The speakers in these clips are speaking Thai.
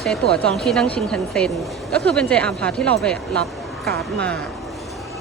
ใช้ตั๋วจองที่นั่งชินคันเซ็น ก็คือเป็น JR Pass ที่เราไปรับการ์ดมา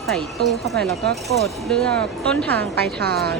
ใส่ตู้เข้าไปแล้วก็กดเลือกต้นทางปลายทาง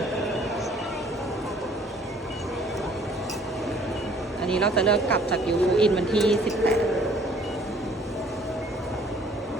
อันนี้เราจะเลือกกลับจากยูฟูอินวันที่ 18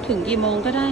ถึงกี่โมงก็ได้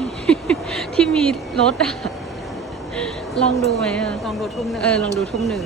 ที่มีรถอะลองดูไหมอะลองดูทุ่มหนึงเออ ลองดูทุ่มหนึ่ง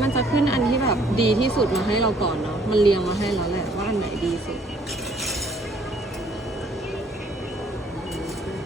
มันจะขึ้นอันที่แบบดีที่สุดมาให้เราก่อนเนาะ มันเรียงมาให้แล้วแหละว่าอันไหนดีสุด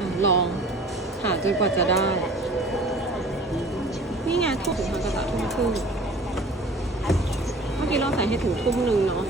อะลองหาจนกว่าจะได้ นี่ไงทุ่มถึงทางกระตะทุ่มครึ่งเมื่อกี้เราใส่ให้ถึงทุ่มหนึ่งเนาะ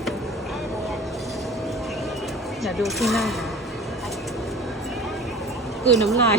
เดี๋ยวดูที่หนั่งกลืนน้ำลาย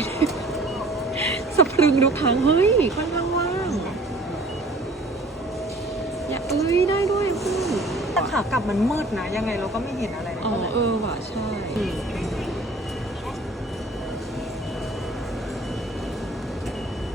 สะพรึงทุกครั้งเฮ้ย ค่อนข้างว่าง อย่า เอ้ยได้ด้วยคุณแต่ขากลับมันมืดนะ ยังไงเราก็ไม่เห็นอะไรอ๋อเท่าไหร่เออว่ะใช่อืม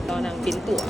รอนางปริ้นตั๋ว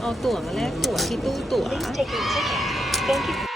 เอาตั๋วมาแลกตั๋วที่ตู้ตั๋ว Please take your ticket. Thank you.